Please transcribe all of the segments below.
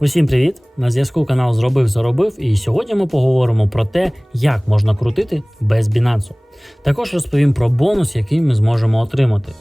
Усім привіт! На зв'язку канал Зробив Заробив, і сьогодні ми поговоримо про те, як можна крутити без бінансу. Також розповім про бонус, який ми зможемо отримати.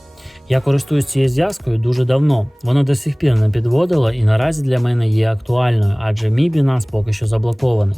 Я користуюсь цією зв'язкою дуже давно. Вона до сих пір не підводила і наразі для мене є актуальною, адже мій бінанс поки що заблокований.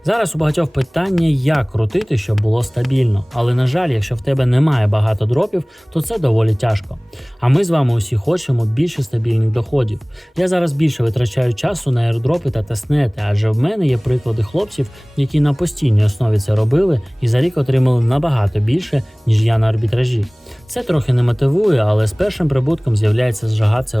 Зараз у багатьох питання, як крутити, щоб було стабільно. Але на жаль, якщо в тебе немає багато дропів, то це доволі тяжко. А ми з вами усі хочемо більше стабільних доходів. Я зараз більше витрачаю часу на аірдропи та тестнети, адже в мене є приклади хлопців, які на постійній основі це робили і за рік отримали набагато більше, ніж я на арбітражі. Це трохи не мотивує, але з першим прибутком з'являється жага це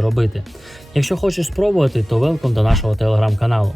робити. Якщо хочеш спробувати, то велком до нашого телеграм-каналу.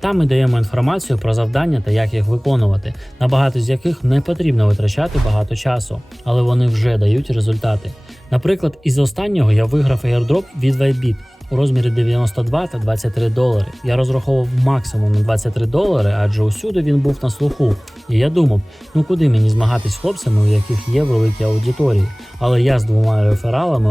Там ми даємо інформацію про завдання та як їх виконувати, на багато з яких не потрібно витрачати багато часу, але вони вже дають результати. Наприклад, із останнього я виграв airdrop від Whitebit у розмірі 92 та 23 долари. Я розраховував максимум на 23 долари, адже усюди він був на слуху. І я думав, ну куди мені змагатись з хлопцями, у яких є великі аудиторії. Але я з двома рефералами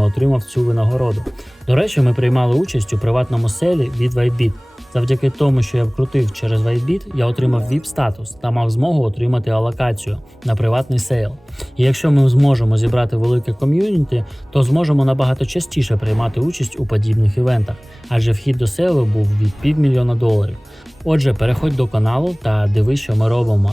отримав цю винагороду. До речі, ми приймали участь у приватному селі від Whitebit. Завдяки тому, що я вкрутив через вайбіт, я отримав VIP статус та мав змогу отримати алокацію на приватний сейл. І якщо ми зможемо зібрати велике ком'юніті, то зможемо набагато частіше приймати участь у подібних івентах, адже вхід до сейлу був від півмільйона доларів. Отже, переходь до каналу та дивись, що ми робимо,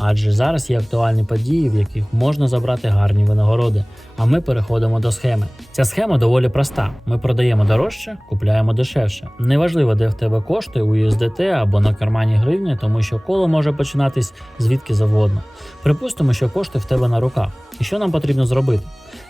адже зараз є актуальні події, в яких можна забрати гарні винагороди. А ми переходимо до схеми. Ця схема доволі проста. Ми продаємо дорожче, купляємо дешевше. Неважливо, де в тебе кошти у USDT або на кармані гривні, тому що коло може починатись звідки завгодно. Припустимо, що кошти в тебе на руках. І що нам потрібно зробити?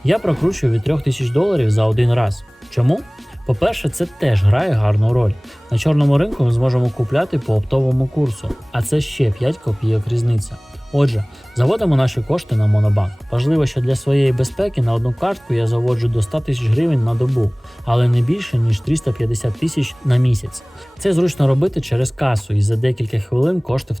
Я прокручую від 3000 доларів за один раз. Чому? По-перше, це теж грає гарну роль. На чорному ринку ми зможемо купляти по оптовому курсу, а це ще 5 копійок різниця. Отже, заводимо наші кошти на Монобанк. Важливо, що для своєї безпеки на одну картку я заводжу до 100 тисяч гривень на добу, але не більше ніж 350 тисяч на місяць. Це зручно робити через касу і за декілька хвилин кошти в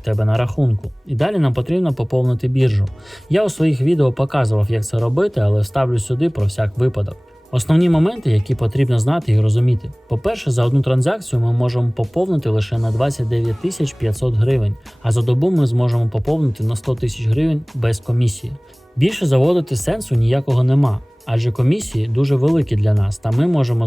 тебе на рахунку. І далі нам потрібно поповнити біржу. Я у своїх відео показував, як це робити, але вставлю сюди про всяк випадок. Основні моменти, які потрібно знати і розуміти. По-перше, за одну транзакцію ми можемо поповнити лише на 29 тисяч 500 гривень, а за добу ми зможемо поповнити на 100 тисяч гривень без комісії. Більше заводити сенсу ніякого нема, адже комісії дуже великі для нас, та ми можемо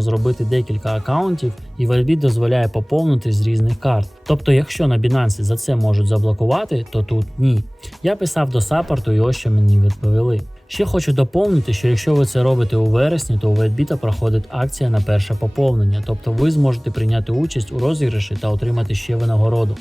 зробити декілька акаунтів, і Valbit дозволяє поповнити з різних карт. Тобто, якщо на Binance за це можуть заблокувати, то тут ні. Я писав до саппорту і ось що мені відповіли. Ще хочу доповнити, що якщо ви це робите у вересні, то у Вайтбіта проходить акція на перше поповнення, тобто ви зможете прийняти участь у розіграші та отримати ще винагороду.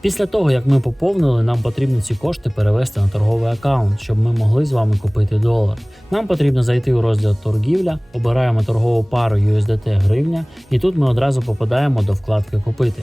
Після того, як ми поповнили, нам потрібно ці кошти перевести на торговий аккаунт, щоб ми могли з вами купити долар. Нам потрібно зайти у розділ торгівля, обираємо торгову пару USDT гривня, і тут ми одразу попадаємо до вкладки Купити.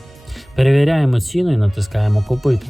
Перевіряємо ціну і натискаємо Купити.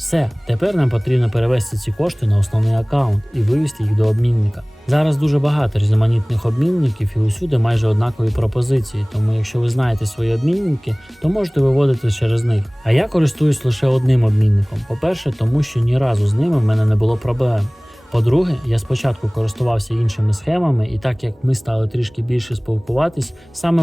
Все, тепер нам потрібно перевести ці кошти на основний аккаунт і вивести їх до обмінника. Зараз дуже багато різноманітних обмінників і усюди майже однакові пропозиції, тому якщо ви знаєте свої обмінники, то можете виводити через них. А я користуюсь лише одним обмінником. По-перше, тому що ні разу з ними в мене не було проблем. По-друге, я спочатку користувався іншими схемами, і так як ми стали трішки більше спілкуватись, саме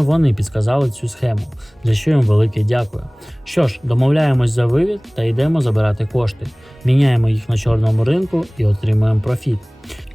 вони підсказали цю схему, за що їм велике дякую. Що ж, домовляємось за вивід та йдемо забирати кошти, міняємо їх на чорному ринку і отримуємо профіт.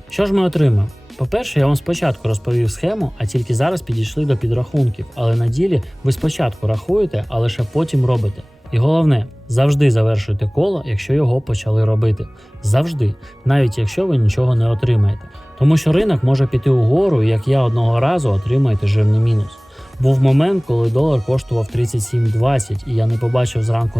Що ж ми отримаємо? По-перше, я вам спочатку розповів схему, а тільки зараз підійшли до підрахунків. Але на ділі ви спочатку рахуєте, а лише потім робите. І головне, завжди завершуйте коло, якщо його почали робити. Завжди, навіть якщо ви нічого не отримаєте. Тому що ринок може піти угору, як я одного разу отримаєте жирний мінус. Був момент, коли долар коштував 37,20, і я не побачив зранку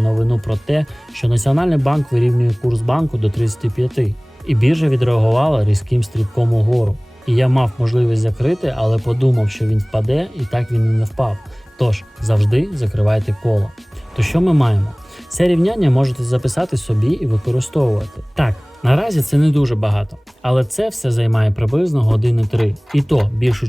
новину про те, що Національний банк вирівнює курс банку до 35. І біржа відреагувала різким стрибком угору. І я мав можливість закрити, але подумав, що він впаде, і так він і не впав. Тож завжди закривайте коло. То що ми маємо? Це рівняння можете записати собі і використовувати. Так, наразі це не дуже багато, але це все займає приблизно години три. І то більшу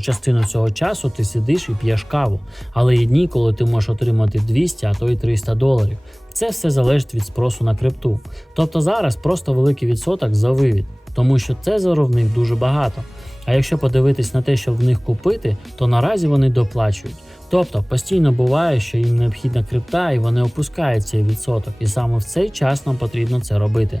частину цього часу ти сидиш і п'єш каву, але є дні, коли ти можеш отримати 200, а то й 300 доларів. Це все залежить від спросу на крипту. Тобто зараз просто великий відсоток за вивід, тому що цезару в них дуже багато. А якщо подивитись на те, що в них купити, то наразі вони доплачують. Тобто постійно буває, що їм необхідна крипта і вони опускають цей відсоток, і саме в цей час нам потрібно це робити.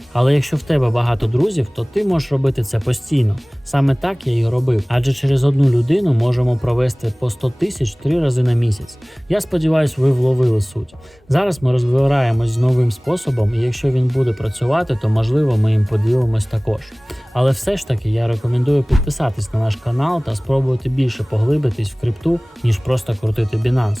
Але якщо в тебе багато друзів, то ти можеш робити це постійно. Саме так я і робив, адже через одну людину можемо провести по 100 тисяч три рази на місяць. Я сподіваюся, ви вловили суть. Зараз ми розбираємось з новим способом, і якщо він буде працювати, то можливо ми їм поділимось також. Але все ж таки я рекомендую підписатись на наш канал та спробувати більше поглибитись в крипту, ніж просто крутити Binance.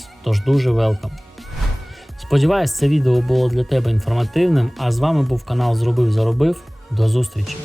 Тож дуже велкам. Сподіваюсь, це відео було для тебе інформативним. А з вами був канал Зробив Заробив. До зустрічі!